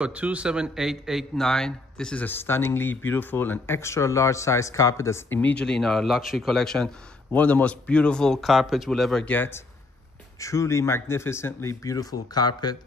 27889 this is a stunningly beautiful and extra large size carpet that's immediately in our luxury collection. One of the most beautiful carpets we'll ever get. Truly magnificently beautiful carpet.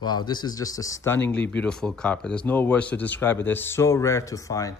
Wow this is just a stunningly beautiful carpet. There's no words to describe it. They're so rare to find.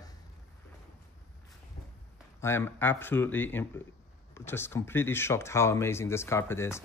I am absolutely just completely shocked how amazing this carpet is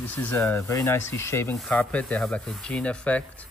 this is a very nicely shaven carpet. They have like a jean effect.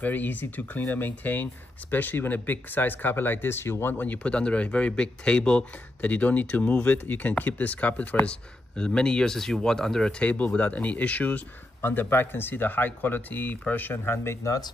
Very easy to clean and maintain, especially when a big size carpet like this, you want when you put under a very big table that you don't need to move it. You can keep this carpet for as many years as you want under a table without any issues. On the back, you can see the high quality Persian handmade knots.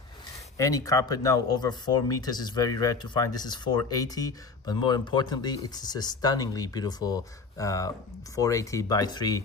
Any carpet now over four meters is very rare to find. This is 480, but more importantly, it's a stunningly beautiful uh, 480 by three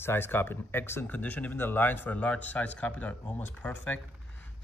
size carpet in excellent condition. Even the lines for a large size carpet are almost perfect.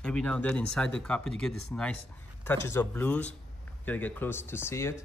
Every now and then inside the carpet, you get these nice touches of blues. You gotta get close to see it,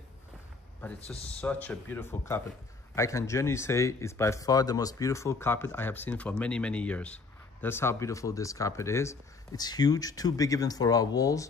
but it's just such a beautiful carpet. I can genuinely say it's by far the most beautiful carpet I have seen for many, many years. That's how beautiful this carpet is. It's huge, too big even for our walls.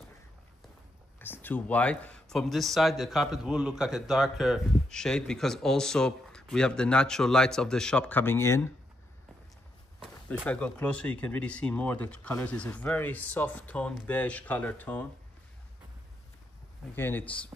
It's too wide. From this side, the carpet will look like a darker shade because also we have the natural lights of the shop coming in. If I go closer, you can really see more the colors. It's a very soft tone, beige color tone. Again, it's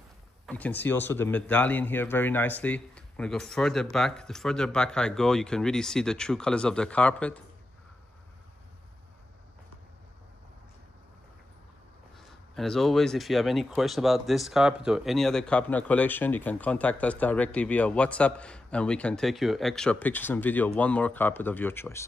you can see also the medallion here very nicely. I'm gonna go further back. The further back I go, you can really see the true colors of the carpet. And as always, if you have any question about this carpet or any other carpet in our collection, you can contact us directly via WhatsApp and we can take you extra pictures and video one more carpet of your choice.